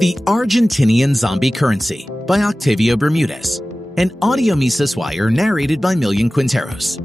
The Argentinian Zombie Currency by Octavio Bermudez. An audio Mises Wire narrated by Millian Quinteros.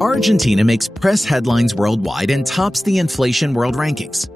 Argentina makes press headlines worldwide and tops the inflation world rankings.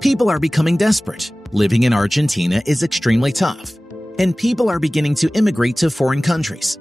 People are becoming desperate. Living in Argentina is extremely tough. And people are beginning to immigrate to foreign countries.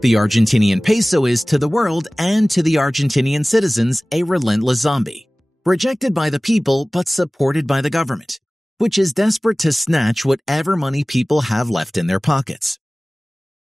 The Argentinian peso is to the world and to the Argentinian citizens a relentless zombie, rejected by the people but supported by the government, which is desperate to snatch whatever money people have left in their pockets.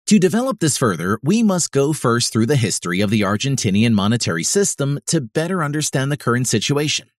To develop this further, we must go first through the history of the Argentinian monetary system to better understand the current situation.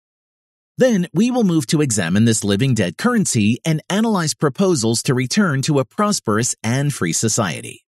Then we will move to examine this living dead currency and analyze proposals to return to a prosperous and free society.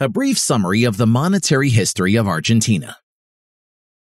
A brief summary of the monetary history of Argentina.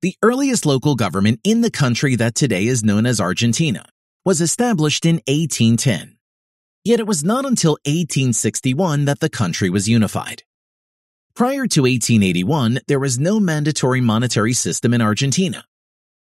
The earliest local government in the country that today is known as Argentina was established in 1810. Yet it was not until 1861 that the country was unified. Prior to 1881, there was no mandatory monetary system in Argentina.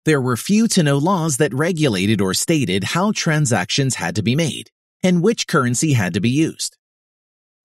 There were few to no laws that regulated or stated how transactions had to be made and which currency had to be used.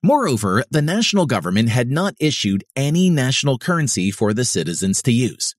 Moreover, the national government had not issued any national currency for the citizens to use.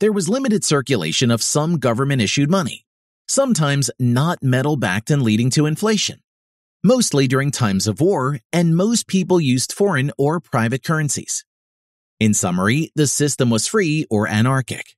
There was limited circulation of some government issued money, sometimes not metal backed and leading to inflation mostly during times of war, and most people used foreign or private currencies. In summary, the system was free or anarchic.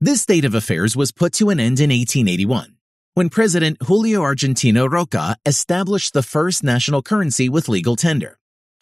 This state of affairs was put to an end in 1881, when President Julio Argentino Roca established the first national currency with legal tender,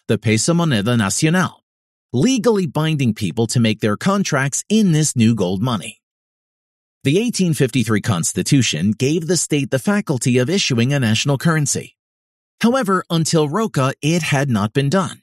the peso moneda nacional, legally binding people to make their contracts in this new gold money. The 1853 Constitution gave the state the faculty of issuing a national currency. However, until Roca, it had not been done.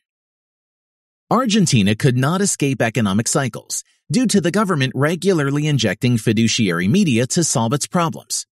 Argentina could not escape economic cycles due to the government regularly injecting fiduciary media to solve its problems.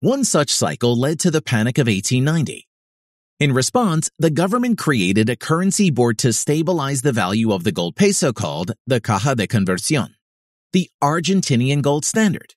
One such cycle led to the Panic of 1890. In response, the government created a currency board to stabilize the value of the gold peso called the Caja de Conversión the Argentinian gold standard.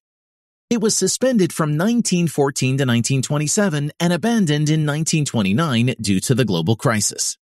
It was suspended from 1914 to 1927 and abandoned in 1929 due to the global crisis.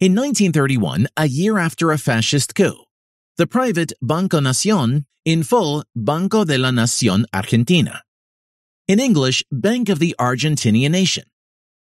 In 1931, a year after a fascist coup, the private Banco Nación, in full Banco de la Nación Argentina, in English, Bank of the Argentinian Nation,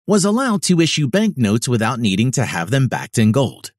was allowed to issue banknotes without needing to have them backed in gold.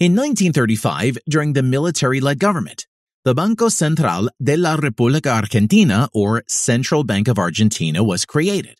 In 1935, during the military-led government, the Banco Central de la República Argentina, or Central Bank of Argentina, was created,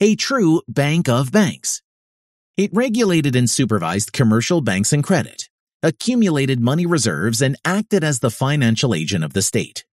a true bank of banks. It regulated and supervised commercial banks and credit, accumulated money reserves, and acted as the financial agent of the state.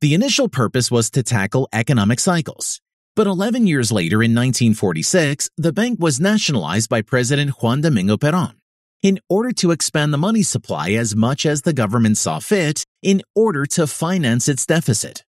The initial purpose was to tackle economic cycles, but 11 years later in 1946, the bank was nationalized by President Juan Domingo Perón in order to expand the money supply as much as the government saw fit in order to finance its deficit.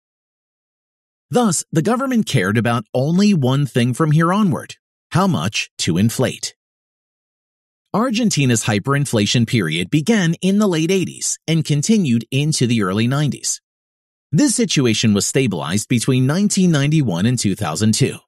Thus, the government cared about only one thing from here onward how much to inflate. Argentina's hyperinflation period began in the late 80s and continued into the early 90s. This situation was stabilized between 1991 and 2002.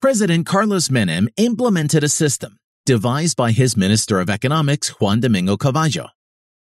President Carlos Menem implemented a system devised by his Minister of Economics, Juan Domingo Cavallo,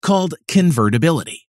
called convertibility.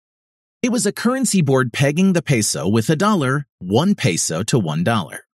It was a currency board pegging the peso with a dollar, one peso to one dollar.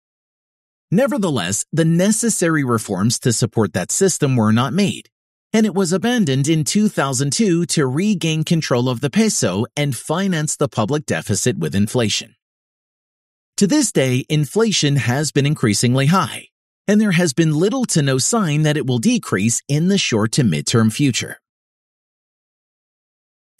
Nevertheless, the necessary reforms to support that system were not made, and it was abandoned in 2002 to regain control of the peso and finance the public deficit with inflation. To this day, inflation has been increasingly high, and there has been little to no sign that it will decrease in the short to midterm future.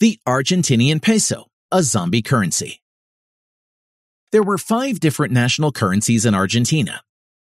The Argentinian peso, a zombie currency. There were five different national currencies in Argentina,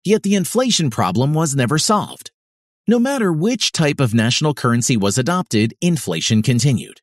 yet the inflation problem was never solved. No matter which type of national currency was adopted, inflation continued.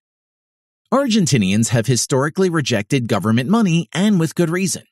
Argentinians have historically rejected government money and with good reason.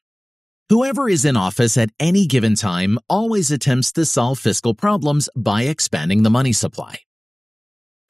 Whoever is in office at any given time always attempts to solve fiscal problems by expanding the money supply.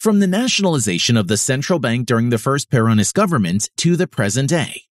From the nationalization of the central bank during the first Peronist government to the present day,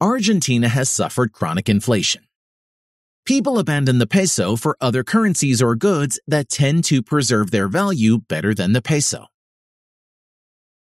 Argentina has suffered chronic inflation. People abandon the peso for other currencies or goods that tend to preserve their value better than the peso.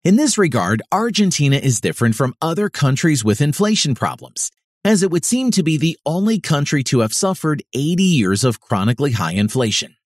In this regard, Argentina is different from other countries with inflation problems, as it would seem to be the only country to have suffered 80 years of chronically high inflation.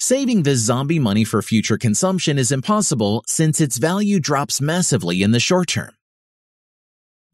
Saving this zombie money for future consumption is impossible since its value drops massively in the short term.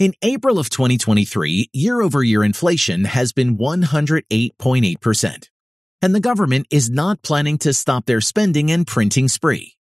In April of 2023, year over year inflation has been 108.8%, and the government is not planning to stop their spending and printing spree.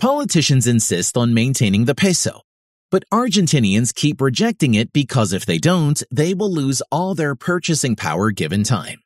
Politicians insist on maintaining the peso, but Argentinians keep rejecting it because if they don't, they will lose all their purchasing power given time.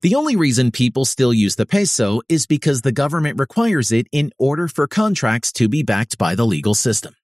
The only reason people still use the peso is because the government requires it in order for contracts to be backed by the legal system.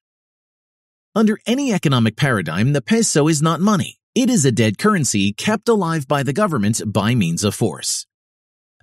Under any economic paradigm, the peso is not money. It is a dead currency kept alive by the government by means of force.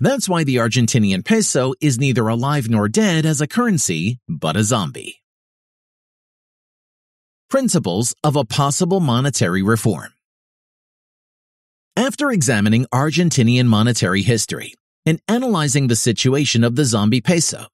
That's why the Argentinian peso is neither alive nor dead as a currency, but a zombie. Principles of a possible monetary reform. After examining Argentinian monetary history and analyzing the situation of the zombie peso,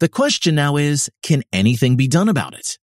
the question now is, can anything be done about it?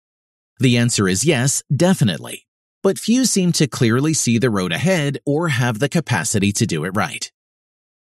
The answer is yes, definitely. But few seem to clearly see the road ahead or have the capacity to do it right.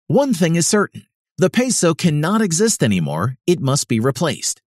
One thing is certain. The peso cannot exist anymore. It must be replaced.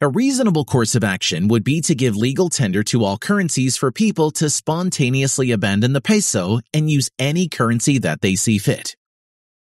A reasonable course of action would be to give legal tender to all currencies for people to spontaneously abandon the peso and use any currency that they see fit.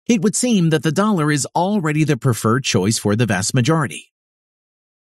It would seem that the dollar is already the preferred choice for the vast majority.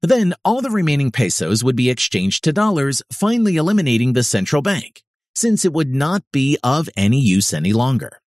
Then all the remaining pesos would be exchanged to dollars, finally eliminating the central bank, since it would not be of any use any longer.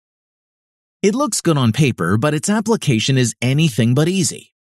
It looks good on paper, but its application is anything but easy.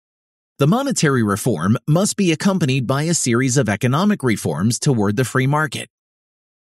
The monetary reform must be accompanied by a series of economic reforms toward the free market.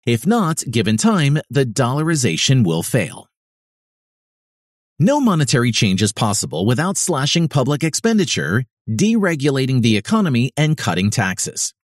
If not, given time, the dollarization will fail. No monetary change is possible without slashing public expenditure, deregulating the economy, and cutting taxes.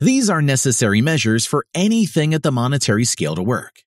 These are necessary measures for anything at the monetary scale to work.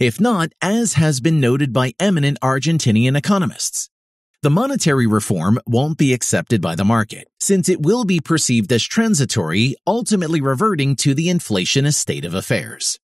If not, as has been noted by eminent Argentinian economists, the monetary reform won't be accepted by the market, since it will be perceived as transitory, ultimately reverting to the inflationist state of affairs.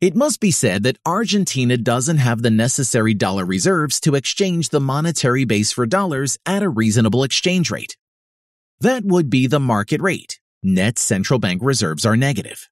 It must be said that Argentina doesn't have the necessary dollar reserves to exchange the monetary base for dollars at a reasonable exchange rate. That would be the market rate. Net central bank reserves are negative.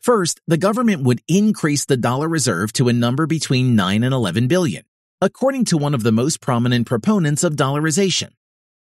First, the government would increase the dollar reserve to a number between 9 and 11 billion, according to one of the most prominent proponents of dollarization,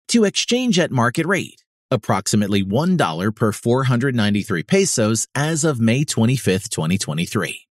to exchange at market rate, approximately $1 per 493 pesos as of May 25, 2023.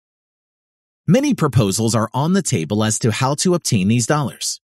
Many proposals are on the table as to how to obtain these dollars.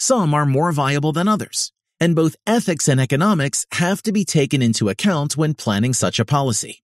Some are more viable than others, and both ethics and economics have to be taken into account when planning such a policy.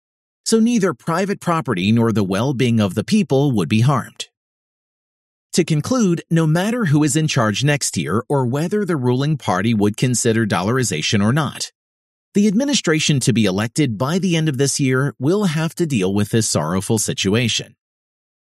So neither private property nor the well-being of the people would be harmed. To conclude, no matter who is in charge next year or whether the ruling party would consider dollarization or not, the administration to be elected by the end of this year will have to deal with this sorrowful situation.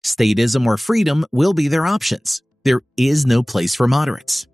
Statism or freedom will be their options. There is no place for moderates.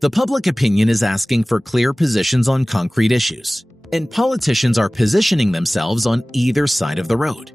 The public opinion is asking for clear positions on concrete issues, and politicians are positioning themselves on either side of the road.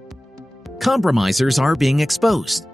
Compromisers are being exposed.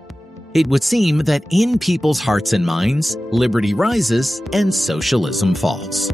It would seem that in people's hearts and minds, liberty rises and socialism falls.